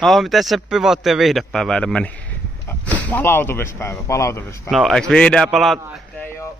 No, miten se pivottien viihdepäivä meni? Palautumispäivä, palautumispäivä. No, eikö viihde ja palaut... Ei oo,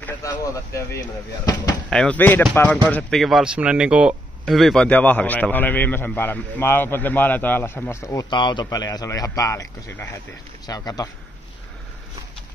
pidetään huolta, että teidän viimeinen vieras Ei, mutta viihdepäivän konseptikin vaan semmonen niinku hyvinvointia vahvistava. Oli, oli viimeisen päällä. Mä opetin Maaletojalla semmoista uutta autopeliä ja se oli ihan päällikkö siinä heti. Se on kato.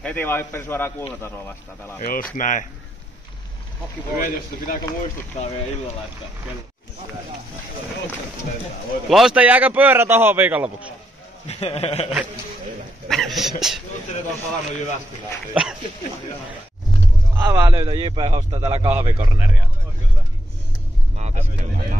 Heti vaan hyppäsi suoraan kultatasoa vastaan pelaamaan. Just näin. Mietissä, pitääkö muistuttaa vielä illalla, että kello... Lousta jääkö pyörä tohon viikonlopuksi? Itse nyt on palannut Jyväskylään. Aivan löytä JP hostaa täällä kahvikorneria.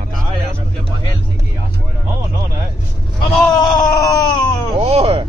Tää jopa Helsinkiin. On, on, ei. Come on! Oi!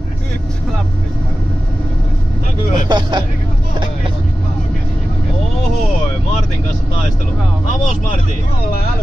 Oho, Martin kanssa taistelu. Amos Martin.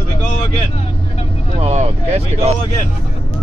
We go again. Jumalauta, We go again.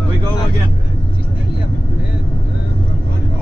We go again.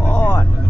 On.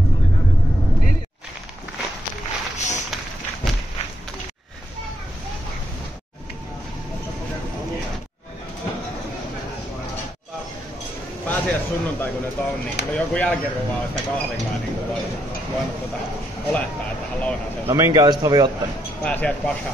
Pääsiäis sunnuntai kun nyt on, niin joku jälkiruoka on sitä kahvinkaan niin kuin voinut, voinut tota, olettaa, että tähän lounaaseen. No minkä olisit hovi ottanut? Pääsiäis pasha.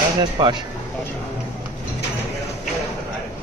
Pääsiäis pas. pasha.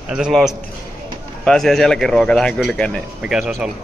Entäs lousta? Pääsiäis jälkiruoka tähän kylkeen, niin mikä se olisi ollut?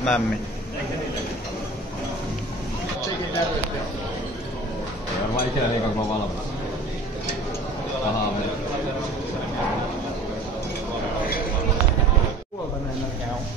Mämmi. Ei varmaan ikinä niin kauan kuin on valmis. Pahaa meni.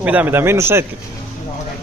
Mitä mitä? Miinus 70?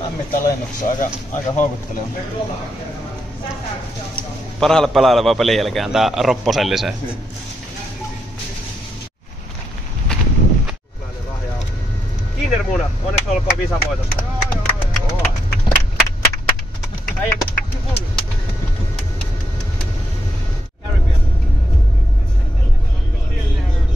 Lämmittää lennoksessa aika, aika houkutteleva. Parhaalle pelaajalle voi pelin jälkeen tää ropposelliseen. Kindermunat, onneksi olkoon visavoitosta. Äijä,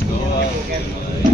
ですか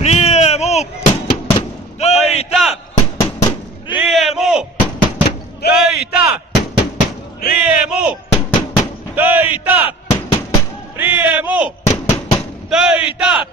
Riemu! Töitä! Riemu! Töitä! Riemu! Töitä! Riemu! Töitä!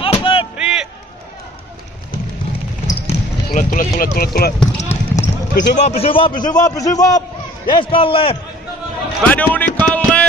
Ape! Rie... Tule, tule, tule, tule, tule. Pysy vaan, pysy vaan, pysy vaan, pysy vaan! Jes, Kalle! Päduuni, Kalle!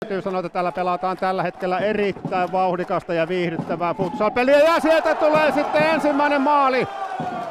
Täytyy sanoa, että täällä pelataan tällä hetkellä erittäin vauhdikasta ja viihdyttävää futsal-peliä. Ja sieltä tulee sitten ensimmäinen maali.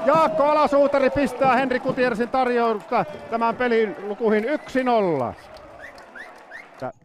Jaakko Alasuutari pistää Henri Kutiersin tarjousta tämän pelin lukuihin 1-0.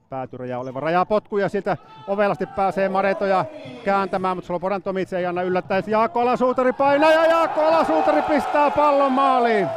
Päätyraja oleva rajapotku ja siitä ovelasti pääsee Maretoja kääntämään, mutta Slobodan Tomic ei anna yllättäisi. Jaakko Alasuutari painaa ja Jaakko Alasuutari pistää pallon maaliin.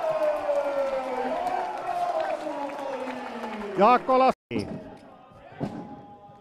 Jaakko Alasuutari.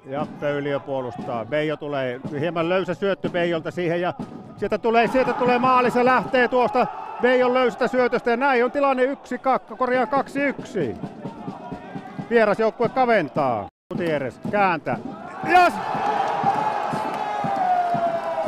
Ja Pöyliö puolustaa. Beijo tulee, hieman löysä syöttö Beijolta siihen ja sieltä tulee, sieltä tulee maali, se lähtee tuosta Beijon löysästä syötöstä ja näin on tilanne 1-2, korjaa 2-1. Vierasjoukkue kaventaa. Gutierrez kääntää. Yes!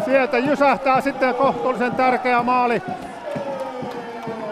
Sieltä jysähtää sitten kohtuullisen tärkeä maali.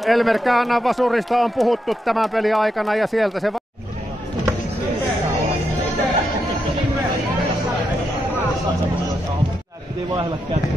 Elmer Käänän vasurista on puhuttu tämän pelin aikana ja sieltä se Piti vaihdella kättä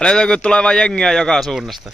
Älä kun tulee vaan jengiä joka suunnasta.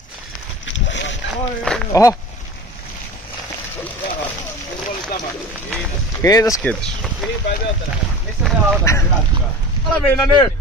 Oho. Kiitos, kiitos. Valmiina nyt!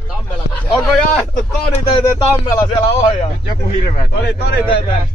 Onko jaettu Toni TT Tammela siellä ohjaa? Joku hirveä. Oli Toni TT. Tää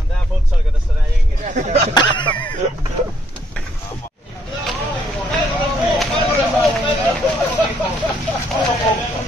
on tää futsal, kun tässä nää jengit.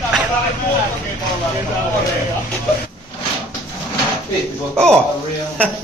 Oh!